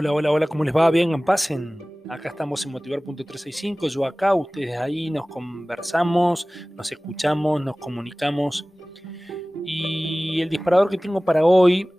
Hola, hola, hola, ¿cómo les va? Bien, pasen. Acá estamos en Motivar.365, yo acá, ustedes ahí, nos conversamos, nos escuchamos, nos comunicamos. Y el disparador que tengo para hoy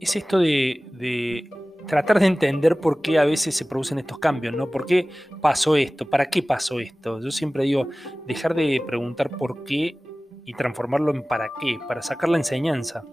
es esto de, tratar de entender por qué a veces se producen estos cambios, ¿no? ¿Por qué pasó esto? ¿Para qué pasó esto? Yo siempre digo, dejar de preguntar por qué y transformarlo en para qué, para sacar la enseñanza.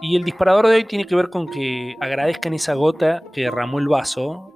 Y el disparador de hoy tiene que ver con que agradezcan esa gota que derramó el vaso,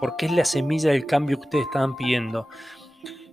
porque es la semilla del cambio que ustedes estaban pidiendo.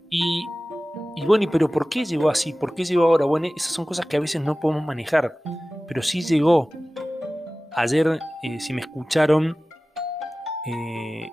Y, bueno, pero ¿por qué llegó así? ¿Por qué llegó ahora? Bueno, esas son cosas que a veces no podemos manejar, pero sí llegó. Ayer, eh, si me escucharon, eh,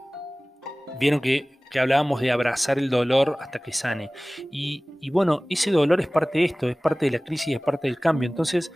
vieron que, hablábamos de abrazar el dolor hasta que sane. Y, y, bueno, ese dolor es parte de esto, es parte de la crisis, es parte del cambio. Entonces,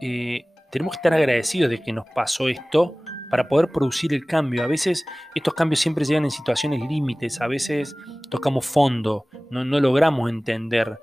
eh, tenemos que estar agradecidos de que nos pasó esto para poder producir el cambio. A veces estos cambios siempre llegan en situaciones límites, a veces tocamos fondo, no, logramos entender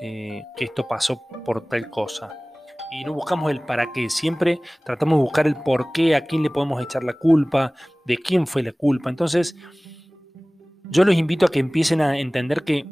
eh, que esto pasó por tal cosa. Y no buscamos el para qué, siempre tratamos de buscar el por qué, a quién le podemos echar la culpa, de quién fue la culpa. Entonces, yo los invito a que empiecen a entender que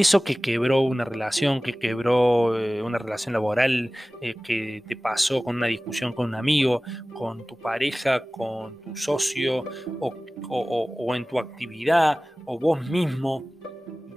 eso que quebró una relación, que quebró eh, una relación laboral, eh, que te pasó con una discusión con un amigo, con tu pareja, con tu socio o, en tu actividad o vos mismo,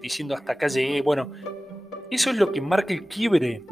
diciendo hasta acá llegué, bueno, eso es lo que marca el quiebre.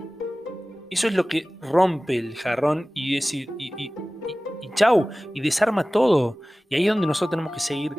Eso es lo que rompe el jarrón y decir, y, y, y chau, y desarma todo. Y ahí es donde nosotros tenemos que seguir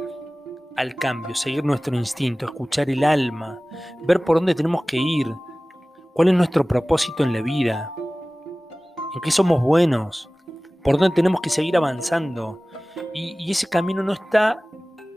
al cambio, seguir nuestro instinto, escuchar el alma, ver por dónde tenemos que ir, cuál es nuestro propósito en la vida, en qué somos buenos, por dónde tenemos que seguir avanzando. Y, ese camino no está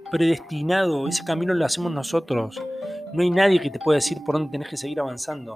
predestinado, ese camino lo hacemos nosotros. No hay nadie que te pueda decir por dónde tenés que seguir avanzando.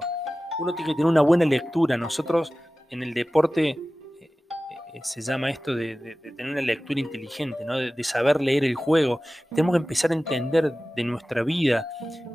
Uno tiene que tener una buena lectura. Nosotros en el deporte se llama esto de, tener una lectura inteligente, ¿no? de, saber leer el juego. Tenemos que empezar a entender de nuestra vida,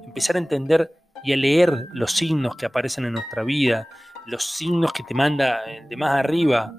empezar a entender y a leer los signos que aparecen en nuestra vida, los signos que te manda de más arriba,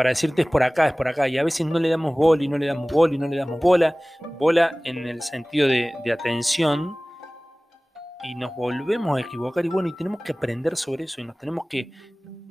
para decirte es por acá, es por acá. Y a veces no le damos bola y no le damos bola y no le damos bola. Bola en el sentido de, atención. Y nos volvemos a equivocar. Y bueno, y tenemos que aprender sobre eso. Y nos tenemos que,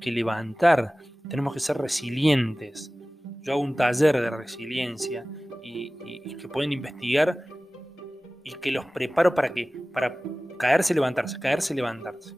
que levantar tenemos que ser resilientes. Yo hago un taller de resiliencia y, que pueden investigar y que los preparo para que para caerse, levantarse, caerse, levantarse.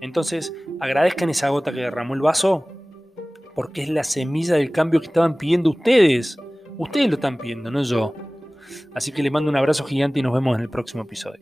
Entonces, agradezcan esa gota que derramó el vaso porque es la semilla del cambio que estaban pidiendo ustedes. Ustedes lo están pidiendo, no yo. Así que les mando un abrazo gigante y nos vemos en el próximo episodio.